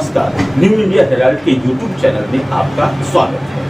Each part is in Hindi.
नमस्कार न्यू इंडिया हेराल्ड के यूट्यूब चैनल में आपका स्वागत है।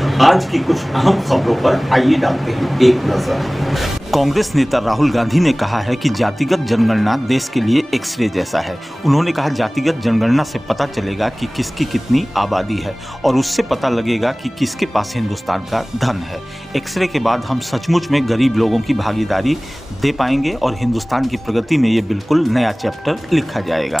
आज की कुछ अहम खबरों पर आइए डालते हैं एक नज़र। कांग्रेस नेता राहुल गांधी ने कहा है कि जातिगत जनगणना देश के लिए एक्सरे जैसा है। उन्होंने कहा, जातिगत जनगणना से पता चलेगा कि किसकी कितनी आबादी है और उससे पता लगेगा कि किसके पास हिंदुस्तान का धन है। एक्सरे के बाद हम सचमुच में गरीब लोगों की भागीदारी दे पाएँगे और हिंदुस्तान की प्रगति में ये बिल्कुल नया चैप्टर लिखा जाएगा।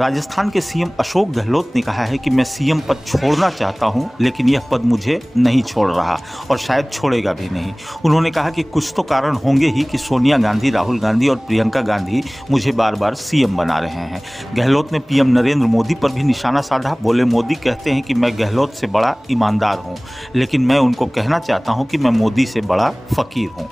राजस्थान के सीएम अशोक गहलोत ने कहा है कि मैं सीएम पद छोड़ना चाहता हूँ, लेकिन यह पद मुझे नहीं छोड़ रहा और शायद छोड़ेगा भी नहीं। उन्होंने कहा कि कुछ तो कारण होंगे ही कि सोनिया गांधी, राहुल गांधी और प्रियंका गांधी मुझे बार बार सीएम बना रहे हैं। गहलोत ने पीएम नरेंद्र मोदी पर भी निशाना साधा। बोले, मोदी कहते हैं कि मैं गहलोत से बड़ा ईमानदार हूँ, लेकिन मैं उनको कहना चाहता हूँ कि मैं मोदी से बड़ा फकीर हूँ।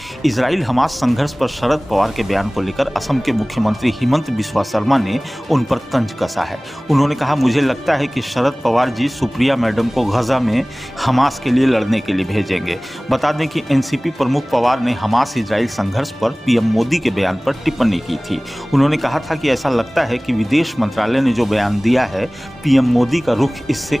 इसराइल हमास संघर्ष पर शरद पवार के बयान को लेकर असम के मुख्यमंत्री हेमंत बिस्वा शर्मा ने उन पर तंज कसा है। उन्होंने कहा, मुझे लगता है कि शरद पवार जी सुप्रिया मैडम को गजा में हमास के लिए लड़ने के लिए भेजेंगे। बता दें कि एनसीपी प्रमुख पवार ने हमास इसराइल संघर्ष पर पीएम मोदी के बयान पर टिप्पणी की थी। उन्होंने कहा था कि ऐसा लगता है कि विदेश मंत्रालय ने जो बयान दिया है, पीएम मोदी का रुख इससे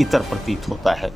इतर प्रतीत होता है।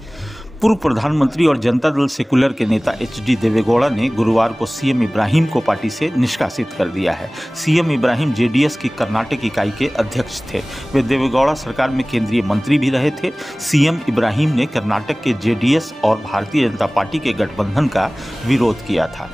पूर्व प्रधानमंत्री और जनता दल सेकुलर के नेता एच डी देवेगौड़ा ने गुरुवार को सीएम इब्राहिम को पार्टी से निष्कासित कर दिया है। सीएम इब्राहिम जेडीएस की कर्नाटक इकाई के अध्यक्ष थे। वे देवेगौड़ा सरकार में केंद्रीय मंत्री भी रहे थे। सीएम इब्राहिम ने कर्नाटक के जेडीएस और भारतीय जनता पार्टी के गठबंधन का विरोध किया था।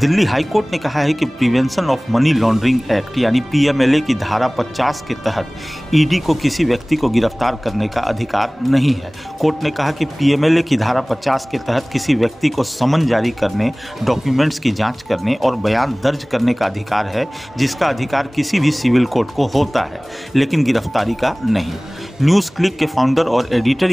दिल्ली हाईकोर्ट ने कहा है कि prevention of money laundering act, यानी पीएमएलए की धारा 50 के तहत ईडी को किसी व्यक्ति को गिरफ़्तार करने का अधिकार नहीं है। कोर्ट ने कहा कि पीएमएलए की धारा 50 के तहत किसी व्यक्ति को समन जारी करने, डॉक्यूमेंट्स की जाँच करने और बयान दर्ज करने का अधिकार है, जिसका अधिकार किसी भी सिविल कोर्ट को होता है, लेकिन गिरफ्तारी का नहीं। न्यूज़ क्लिक के फाउंडर और editor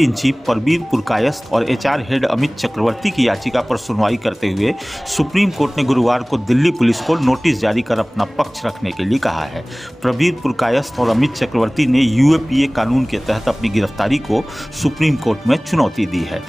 in chief Prabir Purkayastha और एचआर हेड अमित चक्रवर्ती की याचिका पर सुनवाई करते हुए सुप्रीम कोर्ट ने गुरुवार को दिल्ली पुलिस को नोटिस जारी कर अपना पक्ष रखने के लिए कहा है। प्रवीर पुरकायस्त और अमित चक्रवर्ती ने यूएपीए कानून के तहत अपनी गिरफ्तारी को सुप्रीम कोर्ट में चुनौती दी है।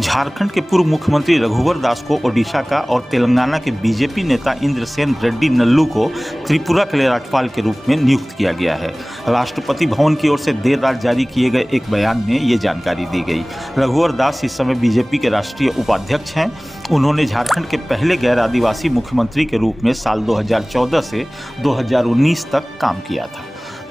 झारखंड के पूर्व मुख्यमंत्री रघुवर दास को ओडिशा का और तेलंगाना के बीजेपी नेता इंद्रसेन रेड्डी नल्लू को त्रिपुरा के लिए राज्यपाल के रूप में नियुक्त किया गया है। राष्ट्रपति भवन की ओर से देर रात जारी किए गए एक बयान में ये जानकारी दी गई। रघुवर दास इस समय बीजेपी के राष्ट्रीय उपाध्यक्ष हैं। उन्होंने झारखंड के पहले गैर आदिवासी मुख्यमंत्री के रूप में साल 2014 से 2019 तक काम किया था।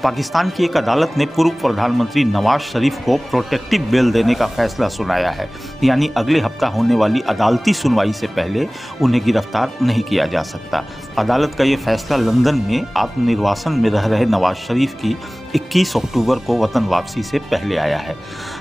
पाकिस्तान की एक अदालत ने पूर्व प्रधानमंत्री नवाज़ शरीफ को प्रोटेक्टिव बेल देने का फैसला सुनाया है। यानी अगले हफ़्ता होने वाली अदालती सुनवाई से पहले उन्हें गिरफ़्तार नहीं किया जा सकता। अदालत का ये फैसला लंदन में आत्मनिर्वासन में रह रहे नवाज़ शरीफ की 21 अक्टूबर को वतन वापसी से पहले आया है।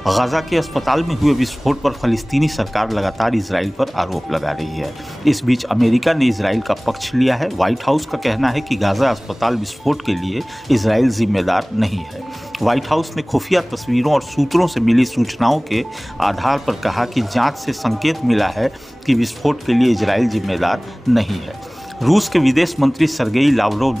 गजा के अस्पताल में हुए विस्फोट पर फलस्तीनी सरकार लगातार इसराइल पर आरोप लगा रही है। इस बीच अमेरिका ने इसराइल का पक्ष लिया है। व्हाइट हाउस का कहना है कि गाजा अस्पताल विस्फोट के लिए इसराइल जिम्मेदार नहीं है। व्हाइट हाउस ने खुफिया तस्वीरों और सूत्रों से मिली सूचनाओं के आधार पर कहा कि जाँच से संकेत मिला है कि विस्फोट के लिए इसराइल जिम्मेदार नहीं है। रूस के विदेश मंत्री सरगेई लावरोव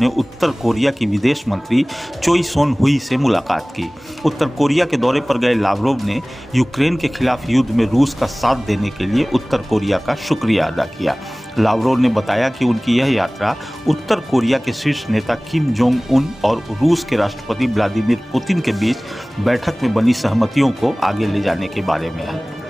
ने उत्तर कोरिया की विदेश मंत्री चोई सोन हुई से मुलाकात की। उत्तर कोरिया के दौरे पर गए लावरोव ने यूक्रेन के खिलाफ युद्ध में रूस का साथ देने के लिए उत्तर कोरिया का शुक्रिया अदा किया। लावरोव ने बताया कि उनकी यह यात्रा उत्तर कोरिया के शीर्ष नेता किम जोंग उन और रूस के राष्ट्रपति व्लादिमीर पुतिन के बीच बैठक में बनी सहमतियों को आगे ले जाने के बारे में है।